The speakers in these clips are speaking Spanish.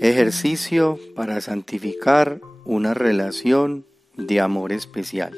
Ejercicio para santificar una relación de amor especial.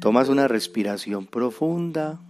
Tomas una respiración profunda,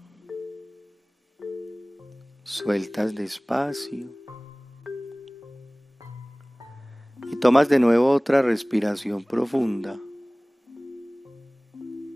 sueltas despacio y tomas de nuevo otra respiración profunda,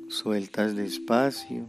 sueltas despacio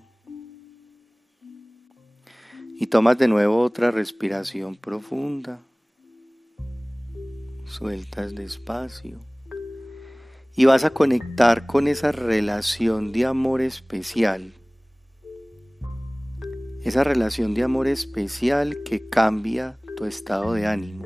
y tomas de nuevo otra respiración profunda sueltas despacio y vas a conectar con esa relación de amor especial. Esa relación de amor especial que cambia tu estado de ánimo.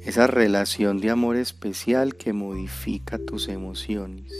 Esa relación de amor especial que modifica tus emociones.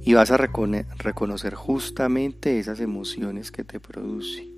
Y vas a reconocer justamente esas emociones que te produce.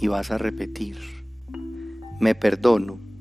Y vas a repetir, me perdono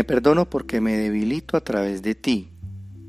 me perdono porque me debilito a través de ti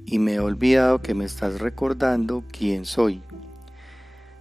y me he olvidado que me estás recordando quién soy.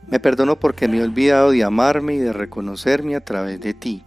Me perdono porque me he olvidado de amarme y de reconocerme a través de ti.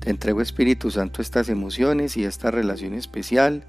Te entrego Espíritu Santo estas emociones y esta relación especial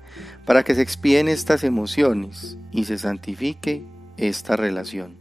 para que se expíen estas emociones y se santifique esta relación.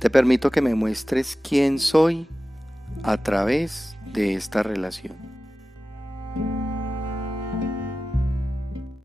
Te permito que me muestres quién soy a través de esta relación.